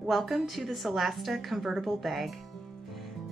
Welcome to the Solasta convertible bag.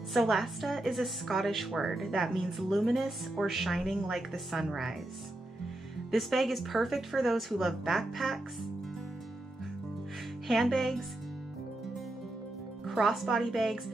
Solasta is a Scottish word that means luminous or shining like the sunrise. This bag is perfect for those who love backpacks, handbags, crossbody bags,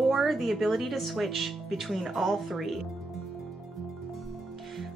or the ability to switch between all three.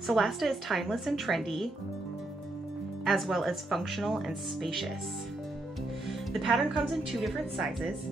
Solasta is timeless and trendy, as well as functional and spacious. The pattern comes in two different sizes.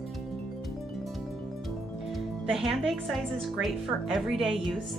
The handbag size is great for everyday use,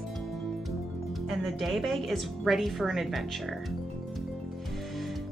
and the day bag is ready for an adventure.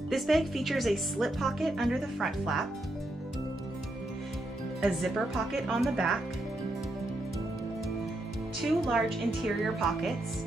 This bag features a slip pocket under the front flap, a zipper pocket on the back, two large interior pockets,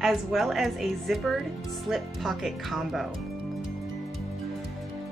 as well as a zippered slip pocket combo.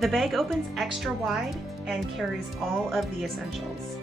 The bag opens extra wide and carries all of the essentials.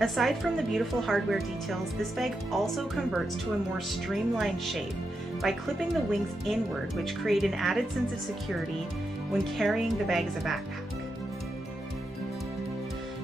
Aside from the beautiful hardware details, this bag also converts to a more streamlined shape by clipping the wings inward, which create an added sense of security when carrying the bag as a backpack.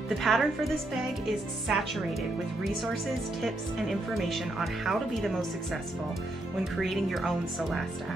The pattern for this bag is saturated with resources, tips, and information on how to be the most successful when creating your own Solasta.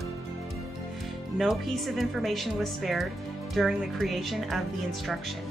No piece of information was spared during the creation of the instructions,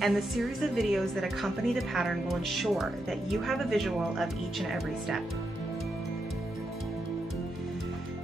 and the series of videos that accompany the pattern will ensure that you have a visual of each and every step.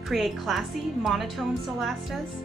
Create classy, monotone Solastas,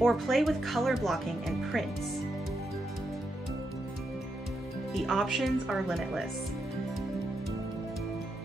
or play with color blocking and prints the options are limitless.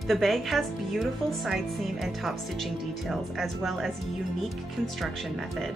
The bag has beautiful side seam and top stitching details as well as a unique construction method.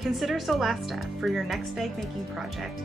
Consider Solasta for your next bag making project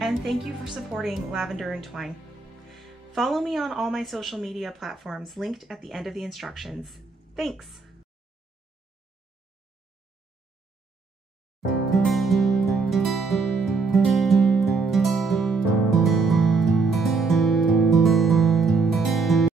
and thank you for supporting Lavender and Twine. Follow me on all my social media platforms linked at the end of the instructions. Thanks!